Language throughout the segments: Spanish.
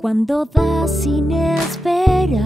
Cuando das sin esperar,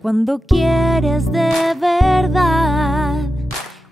cuando quieres de verdad,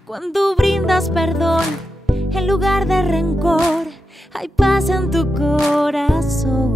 cuando brindas perdón en lugar de rencor, hay paz en tu corazón.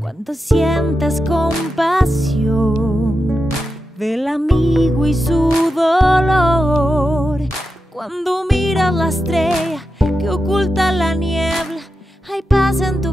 Cuando sientes compasión del amigo y su dolor, cuando miras la estrella que oculta la niebla, hay paz en tu.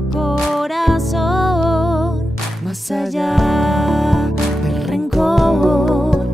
Allá del rencor,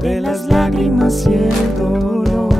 de las lágrimas y el dolor,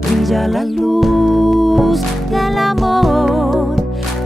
brilla la luz del amor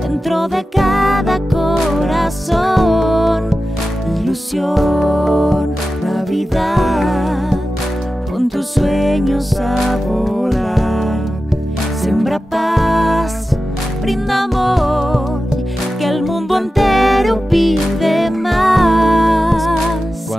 dentro de cada corazón. Ilusión, Navidad, pon tus sueños a volar, siembra paz, brinda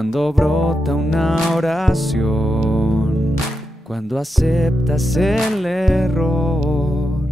Cuando brota una oración, cuando aceptas el error,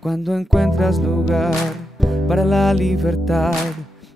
cuando encuentras lugar para la libertad,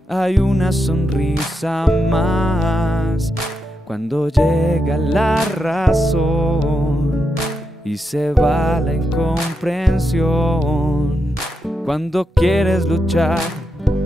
hay una sonrisa más. Cuando llega la razón y se va la incomprensión, cuando quieres luchar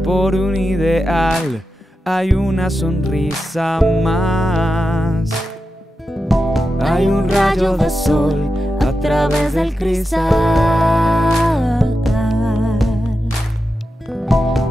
por un ideal, hay una sonrisa más. Hay un rayo de sol a través del cristal.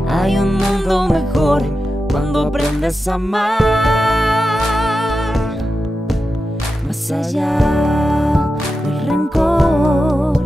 Hay un mundo mejor cuando aprendes a amar. Más allá del rencor,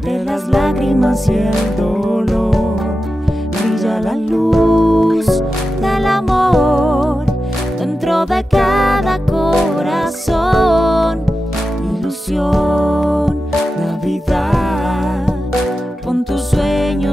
de las lágrimas y el dolor,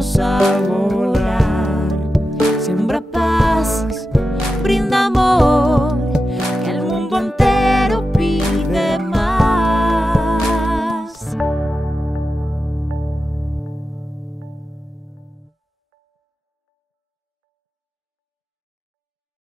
sueños